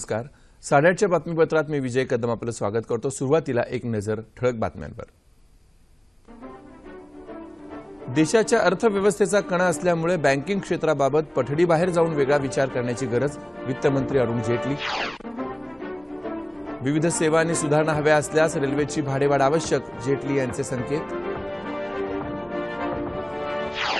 नमस्कार. साडेआठच्या बातमीपत्रात मी विजय कदम आपलं स्वागत करतो. सुरुवातीला एक नजर ठळक बातम्यांवर. देशाच्या अर्थव्यवस्थेचा कणा असल्यामुळे बँकिंग क्षेत्राबाबत पठडीबाहेर जाऊन वेगळा विचार करण्याची गरज वित्तमंत्री अरुण जेटली. विविध सेवा आणि सुधारणा हव्या असल्यास रेल्वेची भाडेवाढ आवश्यक जेटली यांचे संकेत.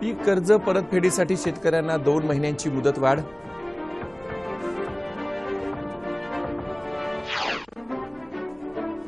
पीक कर्ज परतफेडीसाठी शेतकऱ्यांना दोन महिन्यांची मुदतवाढ.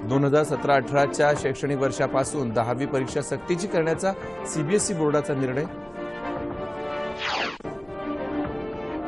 दोन हजार सतरा अठराच्या शैक्षणिक वर्षापासून दहावी परीक्षा सक्तीची करण्याचा सीबीएसई बोर्डाचा निर्णय.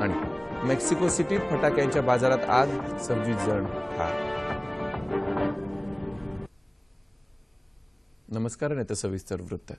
आणि मेक्सिको सिटीत फटाक्यांच्या बाजारात आग सव्वीस जण ठार. नमस्कार आणि सविस्तर वृत्त.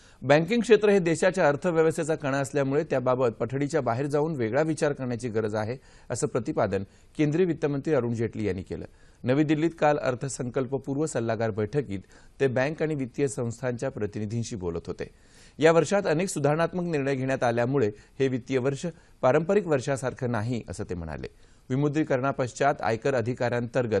बँकिंग क्षेत्र हे देशाच्या अर्थव्यवस्थेचा कणा असल्यामुळे त्याबाबत पठडीच्या बाहेर जाऊन वेगळा विचार करण्याची गरज आहे असं प्रतिपादन केंद्रीय वित्तमंत्री अरुण जेटली यांनी केलं. नवी दिल्लीत काल अर्थसंकल्पपूर्व सल्लागार बैठकीत ते बँक आणि वित्तीय संस्थांच्या प्रतिनिधींशी बोलत होते. या वर्षात अनेक सुधारणात्मक निर्णय घेण्यात आल्यामुळे हे वित्तीय वर्ष पारंपरिक वर्षासारखं नाही असं ते म्हणाले. विमुद्रीकरणापश्चात आयकर अधिकाऱ्यांतर्गत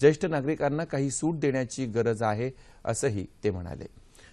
ज्येष्ठ नागरिकांना काही सूट देण्याची गरज आहे असंही ते म्हणाले.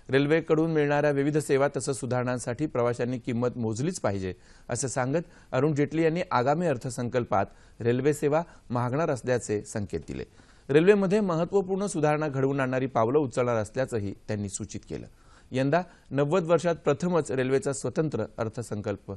रेल्वेकडून मिळणाऱ्या विविध सेवा तसंच सुधारणांसाठी प्रवाशांनी किंमत मोजलीच पाहिजे असं सांगत अरुण जेटली यांनी आगामी अर्थसंकल्पात रेल्वे सेवा महागणार असल्याचे संकेत दिले. रेल्वेमध्ये महत्त्वपूर्ण सुधारणा घडवून आणणारी पावलं उचलणार असल्याचंही त्यांनी सूचित केलं. यंदा नव्वद वर्षात प्रथमच रेल्वेचा स्वतंत्र अर्थसंकल्प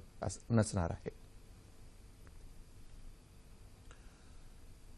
नसणार आहे.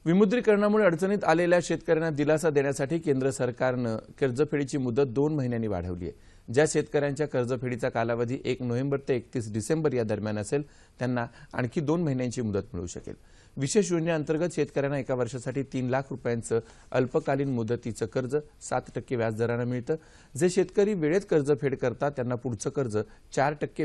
विमुद्रीकरणामुळे अडचणीत आलेल्या शेतकऱ्यांना दिलासा देण्यासाठी केंद्र सरकारनं कर्जफेडीची मुदत दोन महिन्यांनी वाढवली आहे. ज्या शेतकऱ्यांच्या कर्जफेडीचा कालावधी एक नोव्हेंबर ते एकतीस डिसेंबर या दरम्यान असेल त्यांना आणखी दोन महिन्यांची मुदत मिळू शकेल. विशेष योजनेअंतर्गत शेतकऱ्यांना एका वर्षासाठी तीन लाख रुपयांचं अल्पकालीन मुदतीचं कर्ज सात टक्के व्याजदरानं मिळतं. जे शेतकरी वेळेत कर्ज फेड करतात त्यांना पुढचं कर्ज चार टक्के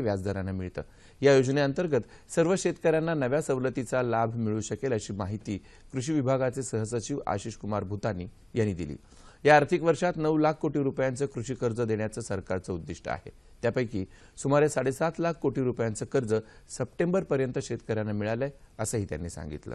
व्याजदरानं मिळतं. या योजनेअंतर्गत सर्व शेतकऱ्यांना नव्या सवलतीचा लाभ मिळू शकेल अशी माहिती कृषी विभागाचे सहसचिव आशिष कुमार भूतानी यांनी दिली. या आर्थिक वर्षात नऊ लाख कोटी रुपयांचं कृषी कर्ज देण्याचं सरकारचं उद्दिष्ट आहे. त्यापैकी सुमारे साडेसात लाख कोटी रुपयांचं कर्ज सप्टेंबरपर्यंत शेतकऱ्यांना मिळालंय असंही त्यांनी सांगितलं.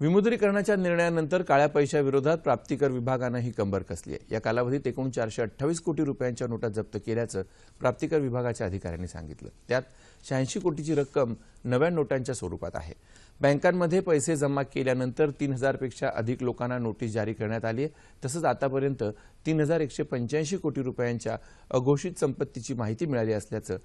विमुद्रीकरणाच्या निर्णयानंतर काळ्या पैशाविरोधात प्राप्तिकर विभागानं ही कंबर कसली आहे या कालावधीत एकूण चारशे अठ्ठावीस कोटी रुपयांच्या नोटा जप्त केल्याचं प्राप्तिकर विभागाच्या अधिकाऱ्यांनी सांगितलं. त्यात शहाऐंशी कोटीची रक्कम नव्या नोटांच्या स्वरूपात आहे. बँकांमध्ये पैसे जमा केल्यानंतर तीन हजारपेक्षा अधिक लोकांना नोटीस जारी करण्यात आली आहे तसंच आतापर्यंत तीन हजार एकशे पंच्याऐंशी कोटी रुपयांच्या अघोषित संपत्तीची माहिती मिळाली असल्याचं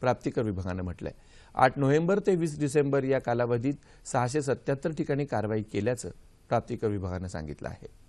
प्राप्तिकर विभागानं म्हटलं आहे आठ नोव्हेंबर ते वीस डिसेंबर या कालावधीत सहाशे सत्याहत्तर ठिकाणी कारवाई केल्याचं प्राप्तिकर विभागानं सांगितलं आहे.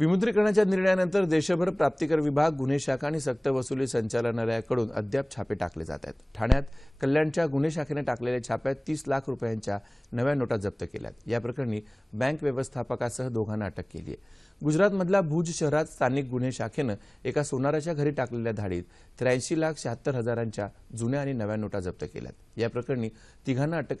विमुद्रीकरणाच्या निर्णयानंतर देशभर प्राप्तिकर विभाग गुन्हे शाखा आणि सक्तवसुली संचालनालयाकडून अद्याप छापे टाकले जात आहेत. ठाण्यात कल्याणच्या गुन्हे शाखेने टाकलेल्या छाप्यात तीस लाख रुपयांच्या नव्या नोटा जप्त केल्यात. या प्रकरणी बँक व्यवस्थापकासह दोघांना अटक केली आहे. गुजरातमधल्या भुज शहरात स्थानिक गुन्हे शाखेनं एका सोनाराच्या घरी टाकलेल्या धाडीत त्र्याऐंशी लाख शहात्तर हजारांच्या जुन्या आणि नव्या नोटा जप्त केल्यात. या प्रकरणी तिघांना अटक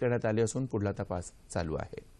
करण्यात आली असून पुढला तपास चालू आहे.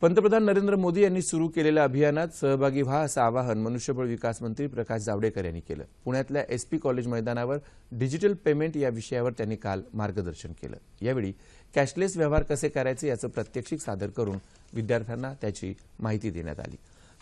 पंतप्रधान नरेंद्र मोदी यांनी सुरू केलेल्या अभियानात सहभागी व्हा असं आवाहन मनुष्यबळ विकास मंत्री प्रकाश जावडेकर यांनी केलं. पुण्यातल्या एसपी कॉलेज मैदानावर डिजिटल पेमेंट या विषयावर त्यांनी काल मार्गदर्शन केलं. यावेळी कॅशलेस व्यवहार कसे करायचे याचं प्रात्यक्षिक सादर करून विद्यार्थ्यांना त्याची माहिती देण्यात आली.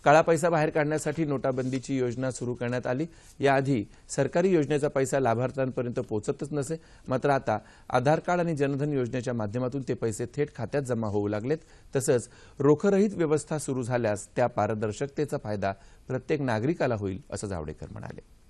काळा पैसा बाहेर काढण्यासाठी नोटाबंदीची योजना सुरू करण्यात आली. याआधी सरकारी योजनेचा पैसा लाभार्थ्यांपर्यंत पोहोचतच नसे. मात्र आता आधार कार्ड आणि जनधन योजनेच्या माध्यमातून ते पैसे थेट खात्यात जमा होऊ लागलेत. तसंच रोखरहित व्यवस्था सुरू झाल्यास त्या पारदर्शकतेचा फायदा प्रत्येक नागरिकाला होईल असं जावडेकर म्हणाले.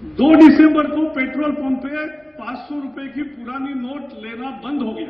दो दिसंबर को पेट्रोल पंप पे पाँच सौ रुपए की पुरानी नोट लेना बंद हो गया।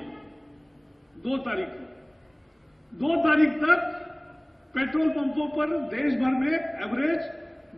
दो तारीख को। दो तारीख तक पेट्रोल पंपों पर देश भर में एवरेज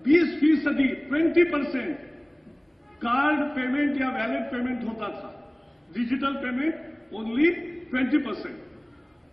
20 फ़ीसदी, ट्वेंटी परसेंट कार्ड पेमेंट या वैलेट पेमेंट होता था। Digital payment only 20 percent.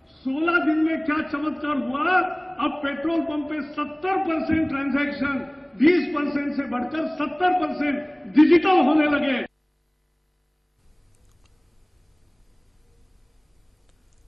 सोलह दिन में क्या चमत्कार हुआ? अब पेट्रोल पंप पे 70 परसेंट ट्रांजैक्शन। बीस परसेंट से बढ़कर सत्तर परसेंट डिजिटल होने लगे।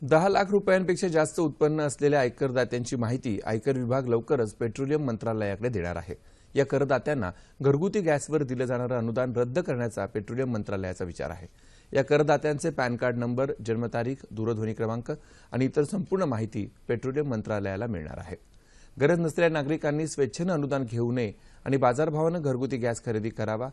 दहा लाख रुपयांपेक्षा जास्त उत्पन्न असलेल्या आयकरदात्यांची माहिती आयकर विभाग लवकरच पेट्रोलियम मंत्रालयाकडे देणार आहे. या करदात्यांना घरगुती गॅसवर दिलं जाणारं अनुदान रद्द करण्याचा पेट्रोलियम मंत्रालयाचा विचार आहे. या करदात्यांचे पॅन कार्ड नंबर जन्मतारीख दूरध्वनी क्रमांक आणि इतर संपूर्ण माहिती पेट्रोलियम मंत्रालयाला मिळणार आहे. गरज नसलेल्या नागरिकांनी स्वेच्छेनं अनुदान घेऊ नये आणि बाजारभावानं घरगुती गॅस खरेदी करावा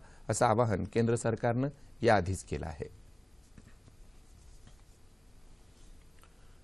असं आवाहन केंद्र सरकारनं याआधीच केलं आहे.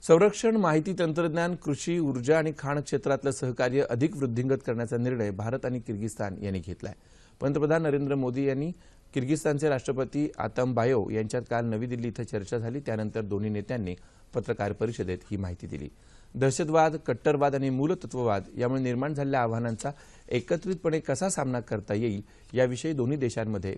संरक्षण माहिती तंत्रज्ञान कृषी ऊर्जा आणि खाण क्षेत्रातलं सहकार्य अधिक वृद्धिंगत करण्याचा निर्णय भारत आणि किर्गिस्तान यांनी घेतलाय. पंतप्रधान नरेंद्र मोदी यांनी किर्गिस्तानचे राष्ट्रपती आतम बायो यांच्यात काल नवी दिल्ली इथं चर्चा झाली. त्यानंतर दोन्ही नेत्यांनी पत्रकार परिषदेत ही माहिती दिली. दहशतवाद कट्टरवाद आणि मूलतत्ववाद यामुळे निर्माण झालेल्या आव्हानांचा एकत्रितपणे कसा सामना करता येईल याविषयी दोन्ही देशांमध्ये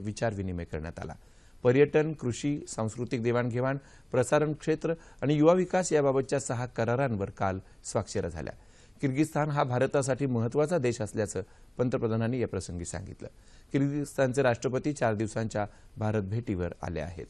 विचारविनिमय करण्यात आला. पर्यटन कृषी सांस्कृतिक देवाणघेवाण प्रसारण क्षेत्र आणि युवा विकास याबाबतच्या सहा करारांवर काल स्वाक्षऱ्या झाल्या. किर्गिस्तान हा भारतासाठी महत्त्वाचा देश असल्याचं पंतप्रधानांनी याप्रसंगी सांगितलं. किर्गिस्तानचे राष्ट्रपती चार दिवसांच्या भारत भेटीवर आले आहेत.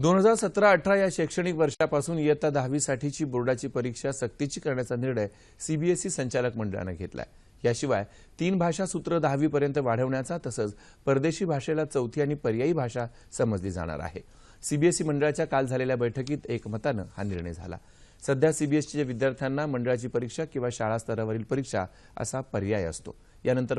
दोन हजार सतरा अठरा या शैक्षणिक वर्षापासून इयत्ता दहावीसाठीची बोर्डाची परीक्षा सक्तीची करण्याचा निर्णय सीबीएसई संचालक मंडळानं घेतलाय. याशिवाय तीन भाषा सूत्र दहावीपर्यंत वाढवण्याचा तसंच परदेशी भाषेला चौथी आणि पर्यायी भाषा समजली जाणार आहे. सीबीएसई मंडळाच्या काल झालेल्या बैठकीत एकमतानं हा निर्णय झाला. सध्या सीबीएसईच्या विद्यार्थ्यांना मंडळाची परीक्षा किंवा शाळा स्तरावरील परीक्षा असा पर्याय असतो. यानंतर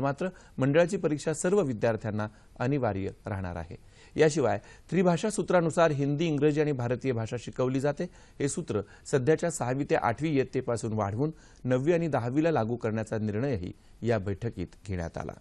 मात्र मंडळाची परीक्षा सर्व विद्यार्थ्यांना अनिवार्य राहणार आहे. याशिवाय त्रिभाषा सूत्रानुसार हिंदी इंग्रजी आणि भारतीय भाषा शिकवली जाते. हे सूत्र सध्याच्या सहावी ते आठवी इयत्तेपासून वाढवून नववी आणि दहावीला लागू करण्याचा निर्णयही या बैठकीत घेण्यात आला.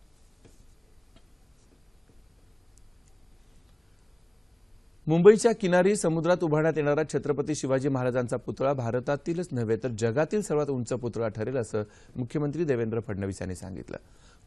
मुंबईच्या किनारी समुद्रात उभारण्यात येणारा छत्रपती शिवाजी महाराजांचा पुतळा भारतातीलच नव्हे तर जगातील सर्वात उंच पुतळा ठरेल असं मुख्यमंत्री देवेंद्र फडणवीस यांनी सांगितलं.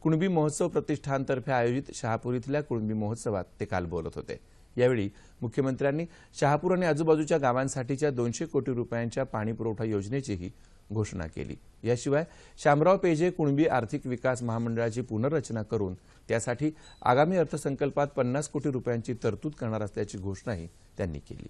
कुणबी महोत्सव प्रतिष्ठानतर्फे आयोजित शहापूर इथल्या कुणबी महोत्सवात ते काल बोलत होते. यावेळी मुख्यमंत्र्यांनी शहापूर आणि आजूबाजूच्या गावांसाठीच्या दोनशे कोटी रुपयांच्या पाणीपुरवठा योजनेचीही घोषणा केली. याशिवाय शामराव पेजे कुणबी आर्थिक विकास महामंडळाची पुनर्रचना करून त्यासाठी आगामी अर्थसंकल्पात पन्नास कोटी रुपयांची तरतूद करणार असल्याची घोषणाही त्यांनी केली.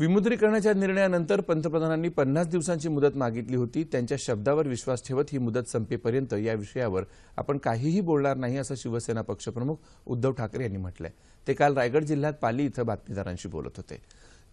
विमुद्रीकरणाच्या निर्णयानंतर पंतप्रधानांनी पन्नास दिवसांची मुदत मागितली होती. त्यांच्या शब्दावर विश्वास ठेवत ही मुदत संपेपर्यंत या विषयावर आपण काहीही बोलणार नाही असं शिवसेना पक्षप्रमुख उद्धव ठाकरे यांनी म्हटलंय. ते काल रायगड जिल्ह्यात पाली इथं बातमीदारांशी बोलत होते.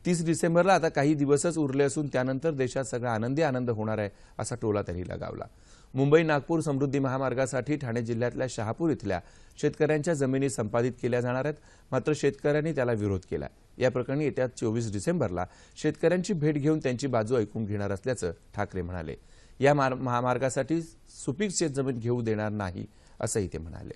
तीस डिसेंबरला आता काही दिवसच उरले असून त्यानंतर देशात सगळा आनंदी आनंद होणार आहे असा टोला त्यांनी लगावला. मुंबई नागपूर समृद्धी महामार्गासाठी ठाणे जिल्ह्यातल्या शहापूर इथल्या शेतकऱ्यांच्या जमिनी संपादित केल्या जाणार आहेत. मात्र शेतकऱ्यांनी त्याला विरोध केला आहे या प्रकरणी येत्या चोवीस डिसेंबरला शेतकऱ्यांची भेट घेऊन त्यांची बाजू ऐकून घेणार असल्याचं ठाकरे म्हणाले. या महामार्गासाठी सुपीक शेतजमीन घेऊ देणार नाही असंही ते म्हणाले.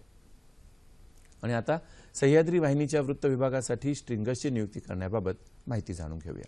आणि आता सह्याद्री वाहिनीच्या वृत्त विभागासाठी स्ट्रिंगर्सची नियुक्ती करण्याबाबत माहिती जाणून घेऊया.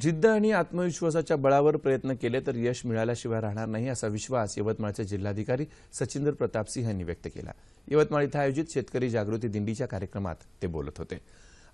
जिद्द आणि आत्मविश्वासाच्या बळावर प्रयत्न केले तर यश मिळाल्याशिवाय राहणार नाही असा विश्वास यवतमाळचे जिल्हाधिकारी सचिंद्र प्रतापसिंह यांनी व्यक्त केला. यवतमाळ इथं आयोजित शेतकरी जागृती दिंडीच्या कार्यक्रमात ते बोलत होते.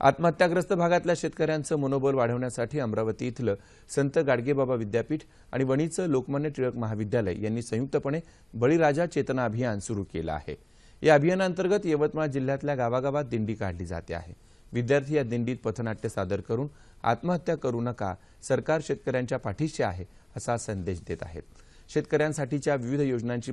आत्महत्याग्रस्त भागातल्या शेतकऱ्यांचं मनोबल वाढवण्यासाठी अमरावती इथलं संत गाडगेबाबा विद्यापीठ आणि वणीचं लोकमान्य टिळक महाविद्यालय यांनी संयुक्तपणे बळीराजा चेतना अभियान सुरू केलं आहे. या अभियानांतर्गत यवतमाळ जिल्ह्यातल्या गावागावात दिंडी काढली जाते आहे. विद्यार्थी या दिंडीत पथनाट्य सादर करून आत्महत्या करू नका सरकार शेतकऱ्यांच्या पाठीशी आहे असा संदेश देत आहेत. शेतकऱ्यांसाठीच्या विविध योजनांची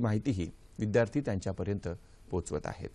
माहितीही विद्यार्थी त्यांच्यापर्यंत पोहोचवत आहेत.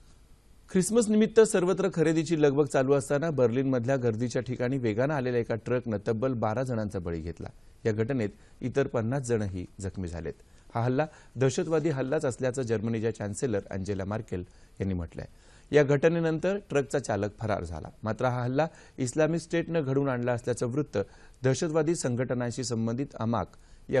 ख्रिसमस निमित्त सर्वत्र खरेदीची लगबग चालू असताना बर्लिनमधल्या गर्दीच्या ठिकाणी वेगानं आलेल्या एका ट्रकनं तब्बल बारा जणांचा बळी घेतला. या घटनेत इतर पन्नास जणही जखमी झालेत. हा हल्ला दहशतवादी हल्लाच असल्याचं जर्मनीच्या चॅन्सेलर अंजेला मार्केल यांनी म्हटलंय. या घटनेनंतर ट्रकचा चालक फरार झाला. मात्र हा हल्ला इस्लामिक स्टेटनं घडवून आणला असल्याचं वृत्त दहशतवादी संघटनांशी संबंधित अमाक या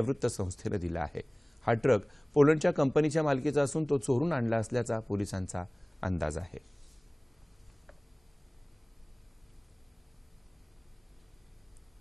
वृत्तसंस्थेनं दिलं आहे. हा ट्रक पोलंडच्या कंपनीच्या मालकीचा असून तो चोरून आणला असल्याचा पोलिसांचा अंदाज आहे.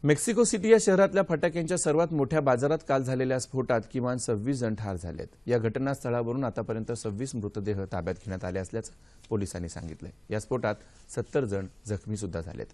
मेक्सिको सिटी या शहरातल्या फटाक्यांच्या सर्वात मोठ्या बाजारात काल झालेल्या स्फोटात किमान सव्वीस जण ठार झालेत. या घटनास्थळावरून आतापर्यंत सव्वीस मृतदेह ताब्यात घेण्यात आले असल्याचं पोलिसांनी सांगितलं या स्फोटात सत्तर जण जखमी सुद्धा झालेत.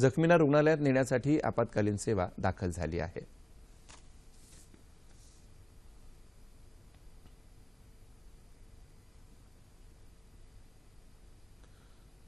जखमींना रुग्णालयात नेण्यासाठी आपत्कालीन सेवा दाखल झाली आहे.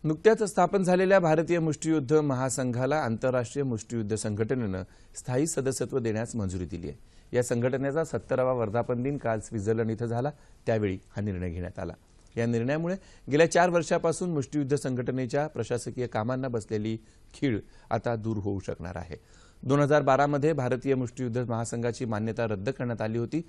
नुकत्याच स्थापन झालेल्या भारतीय मुष्टियुद्ध महासंघाला आंतरराष्ट्रीय मुष्टियुद्ध संघटनेनं स्थायी सदस्यत्व देण्यास मंजुरी दिली आहे. या संघटनेचा सत्तरावा वर्धापन दिन काल स्वित्झर्लंड इथं झाला. त्यावेळी हा निर्णय घेण्यात आला. या निर्णयामुळे गेल्या चार वर्षापासून मुष्टियुद्ध संघटनेच्या प्रशासकीय कामांना बसलेली खीळ आता दूर होऊ शकणार आहे. दोन हजार बारामध्ये भारतीय मुष्टियुद्ध महासंघाची मान्यता रद्द करण्यात आली होती.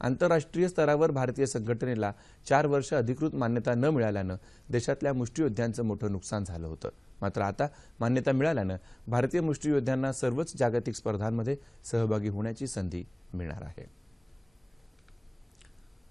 आंतरराष्ट्रीय स्तरावर भारतीय संघटनेला चार वर्ष अधिकृत मान्यता न मिळाल्यानं देशातल्या मुष्टियोद्ध्यांचं मोठं नुकसान झालं होतं. मात्र आता मान्यता मिळाल्यानं भारतीय मुष्टियोद्ध्यांना सर्वच जागतिक स्पर्धांमध्ये सहभागी होण्याची संधी मिळणार आहे.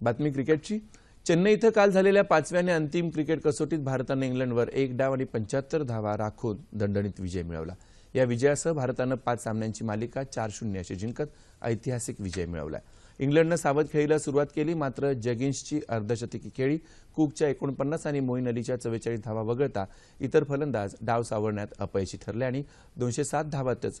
बातमी क्रिकेटची. चेन्नई इथं काल झालेल्या पाचव्या आणि अंतिम क्रिकेट कसोटीत भारतानं इंग्लंडवर एक डाव आणि पंच्याहत्तर धावा राखून दणदणीत विजय मिळवला. या विजयासह भारतानं पाच सामन्यांची मालिका चार शून्य अशी जिंकत ऐतिहासिक विजय मिळवला इंग्लंडनं सावध खेळीला सुरुवात केली मात्र जगिन्सची अर्धशतकी खेळी कुकच्या एकोणपन्नास आणि मोईन अलीच्या चव्वेचाळीस धावा वगळता इतर फलंदाज डाव सावरण्यात अपयशी ठरले आणि दोनशे सात धावातच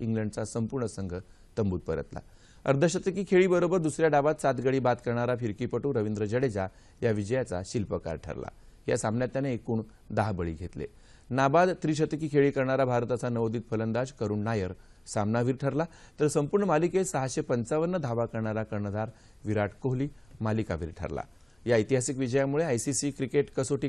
इंग्लंडचा संपूर्ण संघ तंबूत परतला. अर्धशतकी खेळीबरोबर दुसऱ्या डावात सात गडी बाद करणारा फिरकीपटू रवींद्र जडेजा या विजयाचा शिल्पकार ठरला. या सामन्यात त्याने एकूण दहा बळी घेतले. नाबाद त्रिशतकी खेळी करणारा भारताचा नवोदित फलंदाज करुण नायर सामनावीर ठरला. तर संपूर्ण मालिकेत सहाशे पंचावन्न धावा करणारा कर्णधार विराट कोहली मालिकावीर ठरला. या ऐतिहासिक विजयामुळे आयसीसी क्रिकेट कसोटी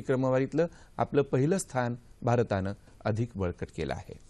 क्रमवारीतलं आपलं पहिलं स्थान भारतानं अधिक बळकट केलं आहे.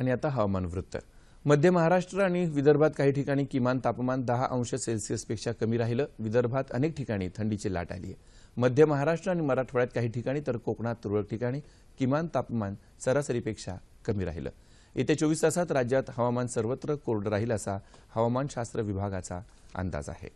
आणि आता हवामान वृत्त. मध्य महाराष्ट्र आणि विदर्भात काही ठिकाणी किमान तापमान दहा अंश सेल्सिअसपेक्षा कमी राहिलं. विदर्भात अनेक ठिकाणी थंडीची लाट आली आहे. मध्य महाराष्ट्र आणि मराठवाड्यात काही ठिकाणी तर कोकणात तुरळक ठिकाणी किमान तापमान सरासरीपेक्षा कमी राहिलं. येत्या चोवीस तासात राज्यात हवामान सर्वत्र कोरडं राहील असा हवामानशास्त्र विभागाचा अंदाज आहे.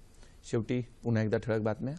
शेवटी पुन्हा एकदा ठळक बातम्या.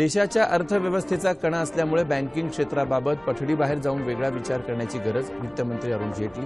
देशाच्या अर्थव्यवस्थेचा कणा असल्यामुळे बँकिंग क्षेत्राबाबत पठडीबाहेर जाऊन वेगळा विचार करण्याची गरज वित्तमंत्री अरुण जेटली.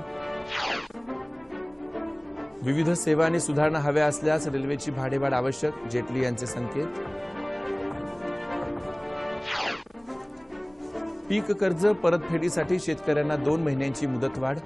विविध सेवा आणि सुधारणा हव्या असल्यास रेल्वेची भाडेवाढ आवश्यक जेटली यांचे संकेत. पीक कर्ज परतफेडीसाठी शेतकऱ्यांना दोन महिन्यांची मुदतवाढ.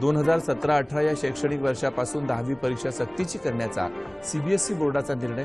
दोन हजार सतरा अठरा या शैक्षणिक वर्षापासून दहावी परीक्षा सक्तीची करण्याचा सीबीएसई बोर्डाचा निर्णय.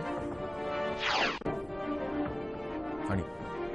आणि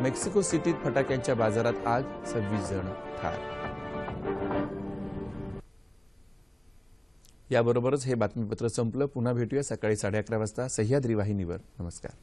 मेक्सिको सिटीत फटाक्यांच्या बाजारात आज सव्वीस जण ठार. याबरोबरच हे बातमीपत्र संपलं. पुन्हा भेटूया सकाळी साडे अकरा वाजता सह्याद्री वाहिनीवर. नमस्कार.